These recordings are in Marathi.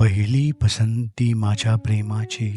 पहिली पसंती माझ्या प्रेमाची.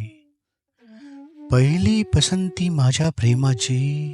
पहिली पसंती माझ्या प्रेमाची.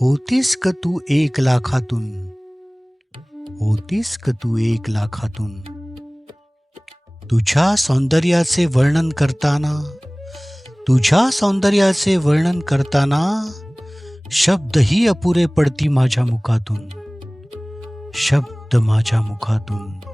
होतीस क तू एक लाखातून? होतीस क तू एक लाखातून? तुझ्या सौंदर्याचे वर्णन करताना तुझ्या सौंदर्याचे वर्णन करताना शब्दही अपुरे पडती माझ्या मुखातून. शब्द माझ्या मुखातून.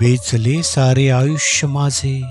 वेचले सारे आयुष्य माझे.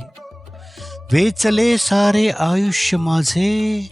वेचले सारे आयुष्य माझे.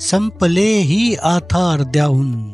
संपले ही आता अर्ध्याहून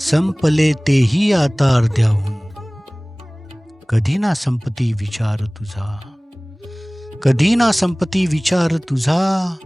संपले तेही आता अर्ध्याहून कधी ना संपती विचार तुझा. कधी ना संपती विचार तुझा.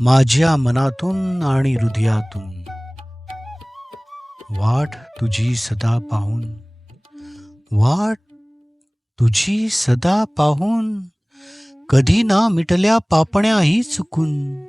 माझ्या मनातून आणि हृदयातून. वाट तुझी सदा पाहून. वाट तुझी सदा पाहून कधी ना मिटल्या पापण्याही चुकून.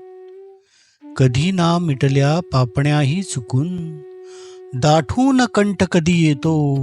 कधी ना मिटल्या पापण्याही चुकून दाठून कंठ कधी येतो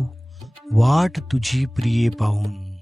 वाट तुझी प्रिये पाहून.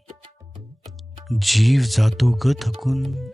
जीव जातो ग थकून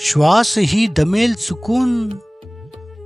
श्वासही दमेल चुकून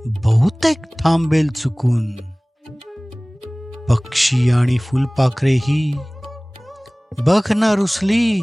बहुतेक थांबेल चुकून. पक्षी आणि फुलपाखरेही बघ ना रुसली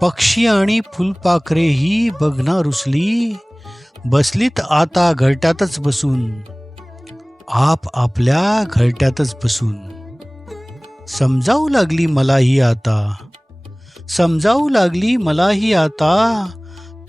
पक्षी आणि फुलपाखरेही बघ ना रुसली बसलीत आता घरट्यातच बसून. आप आपल्या घरट्यातच बसून. समजावू लागली मलाही आता. समजावू लागली मलाही आता.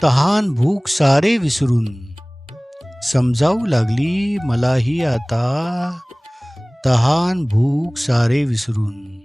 तहान भूक सारे विसरून. समजावू लागली मलाही आता. तहान भूक सारे विसरून.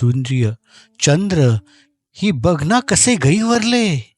सूर्य चंद्र ही बघना कसे गई वरले?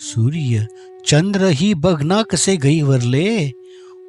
सूर्य चंद्र ही बघना कसे गई वरले?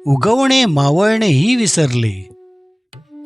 उगवणे मावळणे ही विसरले.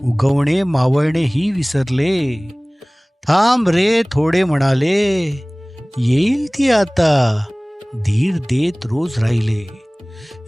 उगवणे मावळणे ही विसरले. थांब रे, थोडे म्हणाले. येईल ती आता, धीर देत रोज राहिले.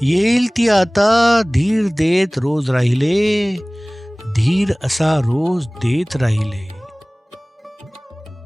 येईल ती आता, धीर देत रोज राहिले. धीर असा रोज देत राहिले.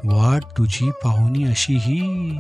वाट तुझी पाहुनी अशी ही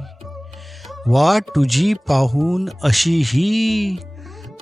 वाट तुझी पाहून अशी ही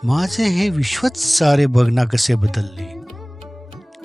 माझे हे विश्वच सारे बघना कसे बदलले.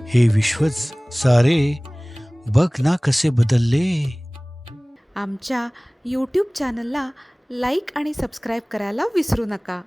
हे विश्वच सारे बघ ना कसे बदलले. आमच्या यूट्यूब चॅनलला लाईक आणि सबस्क्राईब करायला विसरू नका.